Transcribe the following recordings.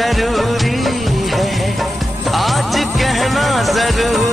ज़रूरी है। आज कहना ज़रूरी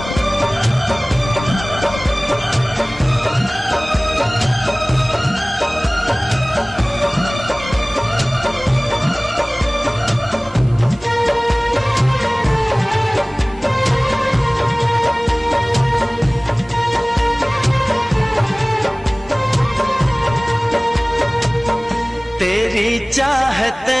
चाहते